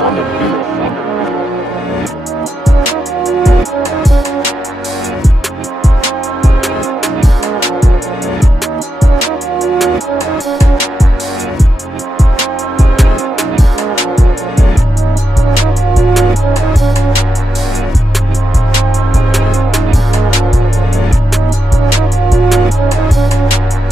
on the beat.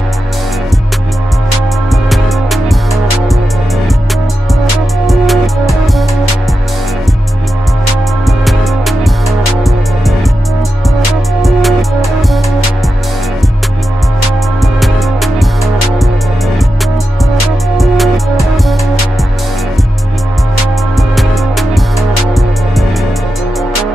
you.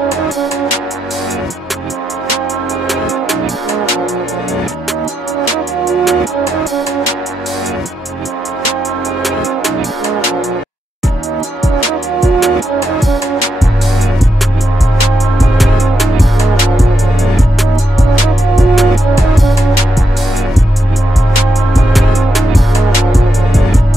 Música